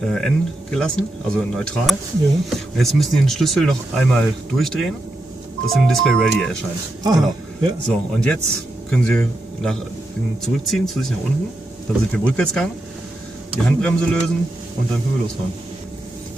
äh, N gelassen, also neutral. Ja. Und jetzt müssen Sie den Schlüssel noch einmal durchdrehen, dass im Display Ready erscheint. Ah, genau. ja. So, und jetzt können Sie nach, zurückziehen, zu sich nach unten. Dann sind wir im Rückwärtsgang, die Handbremse lösen und dann können wir losfahren.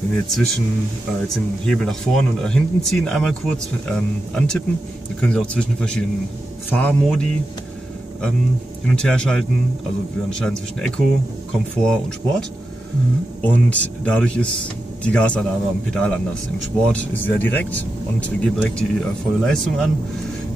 Wenn wir jetzt zwischen äh, jetzt den Hebel nach vorne und nach hinten ziehen, einmal kurz ähm, antippen, dann können Sie auch zwischen verschiedenen Fahrmodi ähm, hin und her schalten. Also wir unterscheiden zwischen Eco, Komfort und Sport. Und dadurch ist die Gasannahme am Pedal anders. Im Sport ist es sehr direkt und wir geben direkt die äh, volle Leistung an.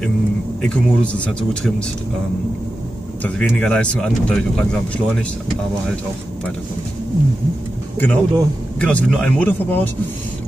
Im Eco-Modus ist es halt so getrimmt, ähm, dass es weniger Leistung an und dadurch auch langsam beschleunigt, aber halt auch weiterkommt. Genau. Oder- Genau, es wird nur ein Motor verbaut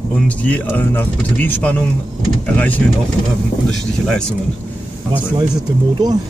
und je äh, nach Batteriespannung erreichen wir noch ähm, unterschiedliche Leistungen. Was Also, leistet der Motor?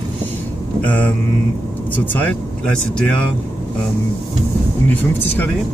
ähm, zurzeit leistet der ähm, um die 50 kW.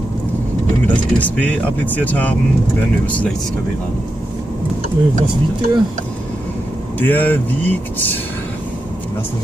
Wenn wir das ESP appliziert haben, werden wir bis zu 60 kW haben. Äh, was wiegt der? Der wiegt, lass mich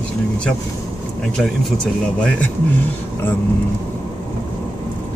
nicht- lügen, ich habe einen kleinen Infozettel dabei. ähm,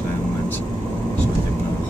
kleinen Moment, ich schau eben nach.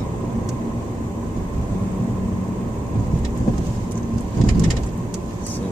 So,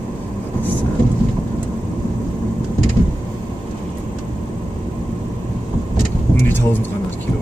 was ist denn? Um die 1300 Kilo.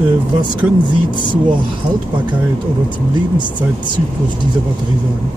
Äh, was können Sie zur Haltbarkeit oder zum Lebenszeitzyklus dieser Batterie sagen?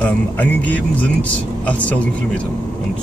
Ähm, angegeben sind 80.000 Kilometer. Und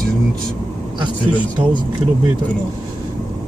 die sind 80.000 Kilometer. Genau.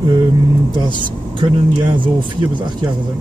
Ähm, das können ja so vier bis acht Jahre sein.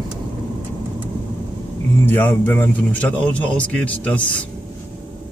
Ja, wenn man von einem Stadtauto ausgeht, das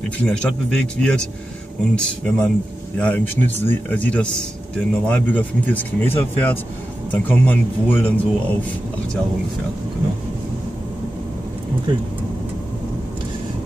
viel in der Stadt bewegt wird und wenn man ja im Schnitt äh, sieht, dass der Normalbürger 45 Kilometer fährt, dann kommt man wohl dann so auf acht Jahre ungefähr. Genau. Okay.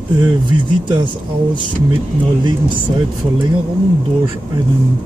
Äh, wie sieht das aus mit einer Lebenszeitverlängerung durch einen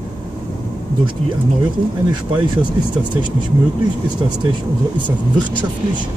durch die Erneuerung eines Speichers? Ist das technisch möglich? Ist das tech oder ist das wirtschaftlich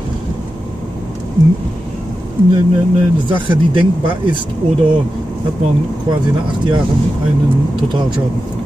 eine, eine, eine Sache, die denkbar ist oder hat man quasi nach acht Jahren einen Totalschaden?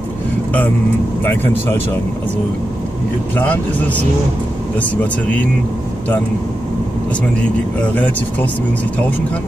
Ähm, nein, kein Totalschaden. Also geplant ist es so, dass die Batterien dann, dass man die äh, relativ kostengünstig tauschen kann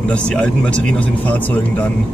und dass die alten Batterien aus den Fahrzeugen dann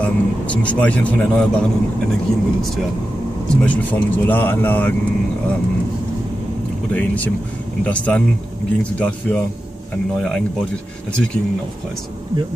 ähm, zum Speichern von erneuerbaren Energien benutzt werden. Zum Beispiel von Solaranlagen ähm, oder ähnlichem. Und dass dann im Gegenzug dafür eine neue eingebaut wird, natürlich gegen den Aufpreis. Ja, ja.